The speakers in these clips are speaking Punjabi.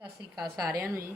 ਸਤਿ ਸ੍ਰੀ ਅਕਾਲ ਸਾਰਿਆਂ ਨੂੰ ਜੀ।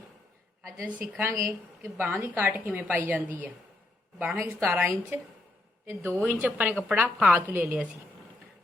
ਅੱਜ ਅਸੀਂ ਸਿੱਖਾਂਗੇ ਕਿ ਬਾਂਹ ਦੀ ਕਾਟ ਕਿਵੇਂ ਪਾਈ ਜਾਂਦੀ ਹੈ। ਬਾਂਹ ਹੈਗੀ 17 ਇੰਚ ਤੇ 2 ਇੰਚ ਆਪਾਂ ਨੇ ਕੱਪੜਾ ਫਾਲਤੂ ਲੈ ਲਿਆ ਸੀ।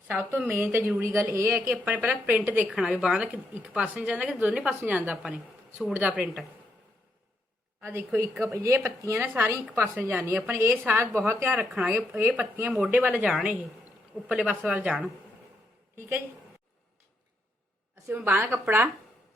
ਸਭ ਤੋਂ ਮੇਨ ਤੇ ਜ਼ਰੂਰੀ ਗੱਲ ਇਹ ਹੈ ਕਿ ਆਪਾਂ ਨੇ ਪਹਿਲਾਂ ਪ੍ਰਿੰਟ ਦੇਖਣਾ ਵੀ ਬਾਂਹ ਦਾ ਇੱਕ ਪਾਸੇ ਨੂੰ ਜਾਂਦਾ ਕਿ ਦੋਨੇ ਪਾਸੇ ਨੂੰ ਜਾਂਦਾ ਆਪਾਂ ਨੇ, ਸੂਟ ਦਾ ਪ੍ਰਿੰਟ ਆ ਦੇਖੋ, ਇੱਕ ਇਹ ਪੱਤੀਆਂ ਨੇ ਸਾਰੀਆਂ ਇੱਕ ਪਾਸੇ ਨੂੰ ਜਾਂਦੀਆਂ ਆਪਾਂ ਨੇ ਇਹ ਸਾਰ ਬਹੁਤ ਧਿਆਨ ਰੱਖਣਾ ਕਿ ਇਹ ਪੱਤੀਆਂ ਮੋਢੇ ਵੱਲ ਜਾਣ ਇਹ, ਉੱਪਰਲੇ ਪਾਸੇ ਵੱਲ ਜਾਣ। ਠੀਕ ਹੈ ਜੀ? ਅਸੀਂ ਹੁਣ ਬਾਹਰ ਕੱਪੜਾ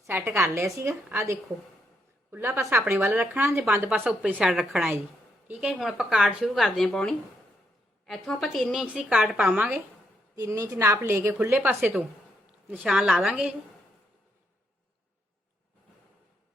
ਸੈੱਟ ਕਰ ਲਿਆ ਸੀਗਾ। ਆ ਦੇਖੋ। ਖੁੱਲਾ ਪਾਸਾ ਆਪਣੇ ਵੱਲ ਰੱਖਣਾ ਤੇ ਬੰਦ ਪਾਸਾ ਉੱਪਰ ਸਾਈਡ ਰੱਖਣਾ ਹੈ ਜੀ। ਠੀਕ ਹੈ ਜੀ, ਹੁਣ ਆਪਾਂ ਕਾਰਡ ਸ਼ੁਰੂ ਕਰਦੇ ਹਾਂ ਪਾਉਣੀ। ਇੱਥੋਂ ਆਪਾਂ 3 ਇੰਚ ਦੀ ਕਾਟ ਪਾਵਾਂਗੇ। 3 ਇੰਚ ਨਾਪ ਲੈ ਕੇ ਖੁੱਲੇ ਪਾਸੇ ਤੋਂ ਨਿਸ਼ਾਨ ਲਾ ਦਾਂਗੇ ਜੀ।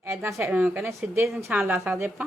ਐਦਾਂ ਕਹਿੰਦੇ ਸਿੱਧੇ ਨਿਸ਼ਾਨ ਲਾ ਸਕਦੇ ਆਪਾਂ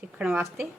ਸਿੱਖਣ ਵਾਸਤੇ।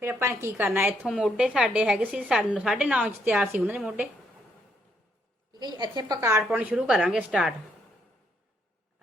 ਫਿਰ ਆਪਾਂ ਕੀ ਕਰਨਾ? ਇੱਥੋਂ ਮੋਢੇ ਸਾਡੇ ਹੈਗੇ ਸੀ 9.5 ਇੰਚ ਤਿਆਰ ਸੀ ਉਹਨਾਂ ਦੇ ਮੋਢੇ। ਠੀਕ ਹੈ ਜੀ? ਇੱਥੇ ਆਪਾਂ ਕਾਟ ਪਾਉਣੀ ਸ਼ੁਰੂ ਕਰਾਂਗੇ ਸਟਾਰਟ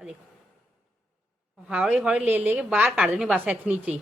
ਆ ਦੇਖੋ। ਹੌਲੀ ਹੌਲੀ ਲੈ ਲੈ ਕੇ ਬਾਹਰ ਕੱਢ ਦੇਣੀ ਬਸ ਇੱਥੇ ਨੀਚੇ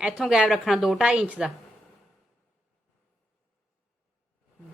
ਇੱਥੋਂ ਗੈਪ ਰੱਖਣਾ 2.5 ਇੰਚ ਦਾ।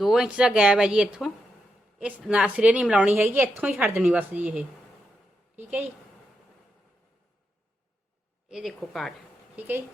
2 ਇੰਚ ਦਾ ਗੈਪ ਹੈ ਜੀ ਇੱਥੋਂ। ਇਸ ਨਾਸਰੇ ਨਹੀਂ ਮਿਲਾਉਣੀ ਹੈਗੀ ਇੱਥੋਂ ਹੀ ਛੱਡ ਦੇਣੀ ਬਸ ਜੀ ਇਹ। ਠੀਕ ਹੈ ਜੀ? ਇਹ ਦੇਖੋ ਕਾਟ ਠੀਕ ਹੈ ਜੀ?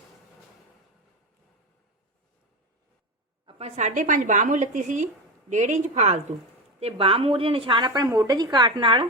ਆਪਾਂ 5.5 ਬਾਹ ਮੂੰਹ ਲੱਤੀ ਸੀ 1.5 ਇੰਚ ਫਾਲਤੂ। ਤੇ ਬਾਹ ਮੂੰਹ ਦੇ ਨਿਸ਼ਾਨ ਆਪਣੇ ਮੋਢੇ ਦੀ ਕਾਟ ਨਾਲ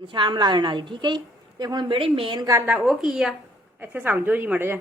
ਨਿਸ਼ਾਨ ਮਿਲਾ ਲੈਣਾ ਜੀ ਠੀਕ ਹੈ ਜੀ? ਤੇ ਹੁਣ ਜਿਹੜੀ ਮੇਨ ਗੱਲ ਆ, ਉਹ ਕੀ ਆ? ਇੱਥੇ ਸਮਝੋ ਜੀ ਮੜਾ ਜਾ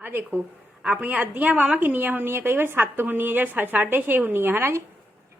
ਆ ਦੇਖੋ, ਆਪਣੀਆਂ ਅੱਧੀਆਂ ਬਾਹਾਂ ਕਿੰਨੀਆਂ ਹੁੰਦੀਆਂ? ਕਈ ਵਾਰ 7 ਹੁੰਦੀਆਂ ਜਾਂ 6.5 ਹੁੰਦੀਆਂ, ਹਨਾ ਜੀ?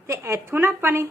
ਤੇ ਇੱਥੋਂ ਨਾ ਆਪਾਂ ਨੇ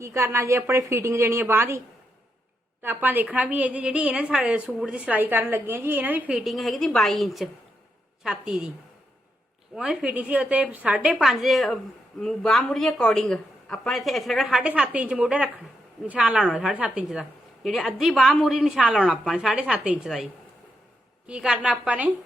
ਕੀ ਕਰਨਾ ਜੇ ਆਪਣੇ ਫਿਟਿੰਗ ਦੇਣੀ ਹੈ ਬਾਹ ਦੀ? ਤਾਂ ਆਪਾਂ ਦੇਖਣਾ ਵੀ ਇਹ ਜਿਹੜੀ ਇਹਨਾਂ ਦੇ ਸਾਡੇ ਸੂਟ ਦੀ ਸਿਲਾਈ ਕਰਨ ਲੱਗੇ ਆ ਜੀ, ਇਹਨਾਂ ਦੀ ਫੀਟਿੰਗ ਹੈਗੀ ਦੀ 22 ਇੰਚ, ਛਾਤੀ ਦੀ। ਉਹਨਾਂ ਦੀ ਫਿਟਿੰਗ ਸੀ ਅਤੇ 5.5 ਦੇ ਬਾਹ ਮੁੜੀ ਅਕੋਰਡਿੰਗ ਆਪਾਂ ਇੱਥੇ ਇੱਥੇ ਰੱਖਣਾ 7.5 ਇੰਚ ਮੋਢੇ ਰੱਖਣਾ। ਨਿਸ਼ਾਨ ਲਾਉਣਾ 7.5 ਇੰਚ ਦਾ। ਜਿਹੜੇ ਅੱਧੀ ਬਾਹ ਮੂਰੀ ਨਿਸ਼ਾਨ ਲਾਉਣਾ ਆਪਾਂ ਨੇ 7.5 ਇੰਚ ਦਾ ਜੀ। ਕੀ ਕਰਨਾ ਆਪਾਂ ਨੇ?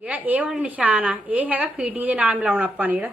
ਜਿਹੜਾ ਇਹ ਵਾਲਾ ਨਿਸ਼ਾਨ ਆ, ਇਹ ਹੈਗਾ ਫੀਟਿੰਗ ਦੇ ਨਾਲ ਮਿਲਾਉਣਾ ਆਪਾਂ ਨੇ ਜਿਹੜਾ।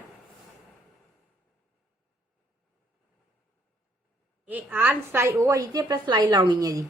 ਇਹ ਆਲ ਸਲਾਈ, ਉਹ ਹੈ ਜਿਹਦੇ ਆਪਾਂ ਸਲਾਈ ਲਾਉਣੀ ਹੈ ਜੀ।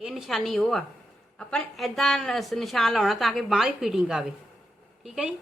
ਇਹ ਨਿਸ਼ਾਨੀ ਉਹ ਆ। ਆਪਾਂ ਨੇ ਐਦਾਂ ਨਿਸ਼ਾਨ ਲਾਉਣਾ ਤਾਂ ਕਿ ਬਾਹ ਦੀ ਫਿਟਿੰਗ ਆਵੇ। ਠੀਕ ਹੈ ਜੀ?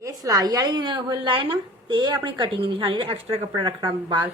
ਇਹ ਸਲਾਈ ਵਾਲੀ ਉਹ ਲਾਏ ਨਾ ਤੇ ਇਹ ਆਪਣੀ ਕਟਿੰਗ ਨਿਸ਼ਾਨੀ ਜਿਹੜਾ ਐਕਸਟਰਾ ਕੱਪੜਾ ਰੱਖਣਾ ਬਾਹਰ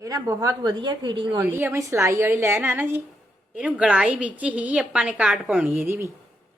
ਇਹ ਨਾ ਬਹੁਤ ਵਧੀਆ ਫਿਟਿੰਗ ਆਉਂਦੀ। ਹੈ ਆਪਣੀ ਸਲਾਈ ਵਾਲੀ ਲੈਣ ਆ ਨਾ ਜੀ, ਇਹਨੂੰ ਗਲਾਈ ਵਿੱਚ ਹੀ ਆਪਾਂ ਨੇ ਕਾਟ ਪਾਉਣੀ ਇਹਦੀ ਵੀ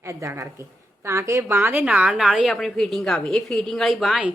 ਐਦਾਂ ਕਰਕੇ। ਤਾਂ ਕਿ ਬਾਹ ਦੇ ਨਾਲ ਨਾਲ ਹੀ ਆਪਣੀ ਫਿਟਿੰਗ ਆਵੇ। ਇਹ ਫੀਟਿੰਗ ਵਾਲੀ ਬਾਹ ਹੈ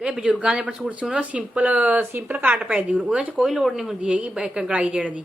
ਜਿਹੜੇ ਬਜ਼ੁਰਗਾਂ ਦੇ ਆਪਣੇ ਸੂਟ ਸਿਉਣੇ ਉਹ ਸਿੰਪਲ ਸਿੰਪਲ ਕਾਟ ਪੈਂਦੀ ਉਹਦੇ 'ਚ ਕੋਈ ਲੋੜ ਨਹੀਂ ਹੁੰਦੀ ਹੈਗੀ ਇੱਕ ਗਲਾਈ ਜਿਹੜਾ ਦੀ।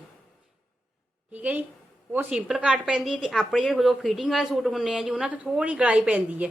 ਠੀਕ ਹੈ ਜੀ? ਉਹ ਸਿੰਪਲ ਕਾਟ ਪੈਂਦੀ ਤੇ ਆਪਣੇ ਜਿਹੜੇ ਉਹ ਫਿਟਿੰਗ ਵਾਲੇ ਸੂਟ ਹੁੰਨੇ ਆ ਜੀ, ਉਹਨਾਂ ਤੇ ਥੋੜੀ ਗਲਾਈ ਪੈਂਦੀ ਹੈ,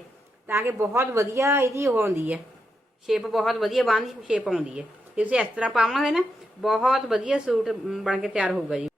ਤਾਂ ਕਿ ਬਹੁਤ ਵਧੀਆ ਇਹਦੀ ਉਹ ਆਉਂਦੀ ਹੈ। ਸ਼ੇਪ ਬਹੁਤ ਵਧੀਆ ਬਾਂਹ ਦੀ ਸ਼ੇਪ ਆਉਂਦੀ ਹੈ। ਜੇ ਤੁਸੀਂ ਇਸ ਤਰ੍ਹਾਂ ਪਾਵਾਂਗੇ ਨਾ, ਬਹੁਤ ਵਧੀਆ ਸੂਟ ਬਣ ਕੇ ਤਿਆਰ ਹੋਊਗਾ ਜੀ।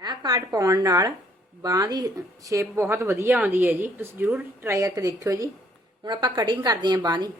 ਇਹ ਕਾਟ ਪਾਉਣ ਨਾਲ ਬਾਂਹ ਦੀ ਸ਼ੇਪ ਬਹੁਤ ਵਧੀਆ ਆਉਂਦੀ ਹੈ ਜੀ। ਤੁਸੀਂ ਜ਼ਰੂਰ ਟਰਾਈ ਕਰਕੇ ਦੇਖਿਓ ਜੀ। ਹੁਣ ਆਪਾਂ ਕਟਿੰਗ ਕਰਦੇ ਹਾਂ ਬਾਂਹ ਦੀ।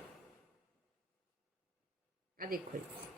ਆ ਦੇਖੋ ਜੀ।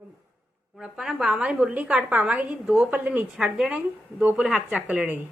ਹੁਣ ਆਪਾਂ ਨਾ ਬਾਹਾਂ ਦੀ ਮੁਰਲੀ ਕਾਟ ਪਾਵਾਂਗੇ ਜੀ। ਦੋ ਪੱਲੇ ਨੀਚੇ ਛੱਡ ਦੇਣੇ ਜੀ। ਦੋ ਪੱਲੇ ਹੱਥ ਚੱਕ ਲੈਣੇ ਜੀ।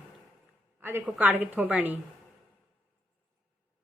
ਆ ਦੇਖੋ ਕਾਟ ਕਿੱਥੋਂ ਪੈਣੀ।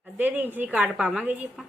ਅੱਧੇ ਦੇ ਇੰਚ ਦੀ ਕਾਟ ਪਾਵਾਂਗੇ ਜੀ ਆਪਾਂ।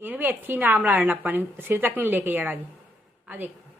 ਇਹਨੂੰ ਵੀ ਇੱਥੇ ਹੀ ਨਾਮ ਲਾ ਲੈਣਾ ਆਪਾਂ ਨੇ। ਸਿਰ ਤੱਕ ਨਹੀਂ ਲੈ ਕੇ ਜਾਣਾ ਜੀ। ਆ ਦੇਖੋ,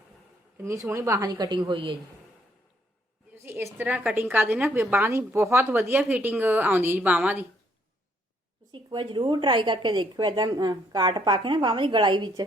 ਕਿੰਨੀ ਸੋਹਣੀ ਬਾਹਾਂ ਦੀ ਕਟਿੰਗ ਹੋਈ ਹੈ ਜੀ। ਤੁਸੀਂ ਇਸ ਤਰ੍ਹਾਂ ਕਟਿੰਗ ਕਰਦੇ ਨਾ, ਬਾਹਾਂ ਦੀ ਬਹੁਤ ਵਧੀਆ ਫਿਟਿੰਗ ਆਉਂਦੀ ਹੈ ਜੀ ਬਾਹਾਂ ਦੀ। ਤੁਸੀਂ ਇੱਕ ਵਾਰ ਜ਼ਰੂਰ ਟਰਾਈ ਕਰਕੇ ਦੇਖਿਓ। ਐਦਾਂ ਕਾਟ ਪਾ ਕੇ ਨਾ ਬਾਹਾਂ ਦੀ ਗਲਾਈ ਵਿੱਚ।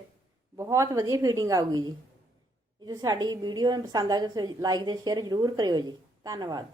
ਬਹੁਤ ਵਧੀਆ ਫਿਟਿੰਗ ਆਊਗੀ ਜੀ। ਜੇ ਸਾਡੀ ਵੀਡੀਓ ਪਸੰਦ ਆ ਤਾਂ ਲਾਈਕ ਤੇ ਸ਼ੇਅਰ ਜ਼ਰੂਰ ਕਰਿਓ ਜੀ। ਧੰਨਵਾਦ।